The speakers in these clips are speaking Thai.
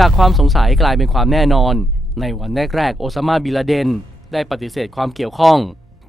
จากความสงสัยกลายเป็นความแน่นอน ในวันแรกๆ โอซามาบิลาเดน ได้ปฏิเสธความเกี่ยวข้อง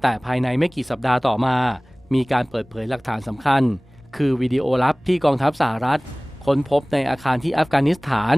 แต่ภายในไม่กี่สัปดาห์ต่อมา มีการเปิดเผยหลักฐานสำคัญ คือวิดีโอลับที่กองทัพสหรัฐ ค้นพบในอาคารที่อัฟกานิสถาน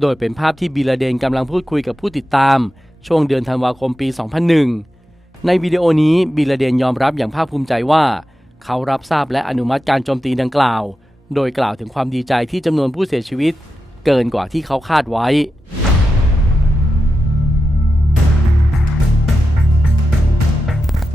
โดยเป็นภาพที่บิลาเดนกำลังพูดคุยกับผู้ติดตาม ช่วงเดือนธันวาคมปี 2001 ในวิดีโอนี้บิลาเดนยอมรับอย่างภาคภูมิใจว่า เขารับทราบและอนุมัติการโจมตีดังกล่าว โดยกล่าวถึงความดีใจที่จำนวนผู้เสียชีวิต เกินกว่าที่เขาคาดไว้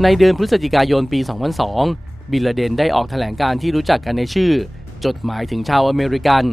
ในเดือนพฤศจิกายนปี 2002 บิลเดนได้ออกแถลงการที่รู้จักกันในชื่อ จดหมายถึงชาวอเมริกัน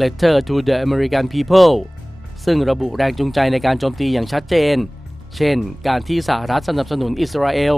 Letter to the American People ซึ่งระบุแรงจูงใจในการโจมตีอย่างชัดเจน เช่น การที่สหรัฐสนับสนุนอิสราเอล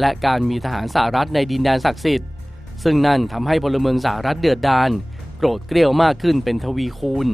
และการมีทหารสหรัฐในดินแดนศักดิ์สิทธิ์ ซึ่งนั่นทำให้พลเมืองสหรัฐเดือดดาล โกรธเกรี้ยวมากขึ้นเป็นทวีคูณ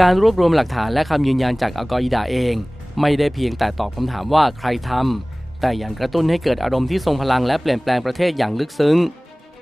การรวบรวมหลักฐานและคำยืนยันจากอัลกออิดาเอง ไม่ได้เพียงแต่ตอบคำถามว่าใครทำแต่ยังกระตุ้นให้เกิดอารมณ์ที่ทรงพลังและเปลี่ยนแปลงประเทศอย่างลึกซึ้ง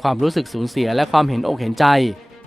ความรู้สึกสูญเสียและความเห็นอกเห็นใจ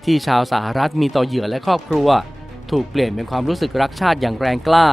ที่ชาวสหรัฐมีต่อเหยื่อและครอบครัว ถูกเปลี่ยนเป็นความรู้สึกรักชาติอย่างแรงกล้า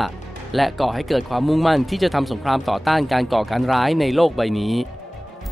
และก่อให้เกิดความมุ่งมั่นที่จะทำสงครามต่อต้านการก่อการร้ายในโลกใบนี้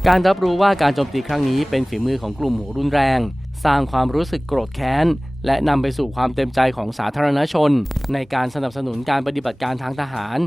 การรับรู้ว่าการโจมตีครั้งนี้เป็นฝีมือของกลุ่มหัวรุนแรง สร้างความรู้สึกโกรธแค้น และนำไปสู่ความเต็มใจของสาธารณชน ในการสนับสนุนการปฏิบัติการทางทหาร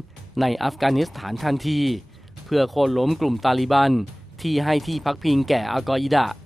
ในอัฟกานิสถานทันที เพื่อโค่นล้มกลุ่มตาลิบัน ที่ให้ที่พักพิงแก่อัลกออิดะ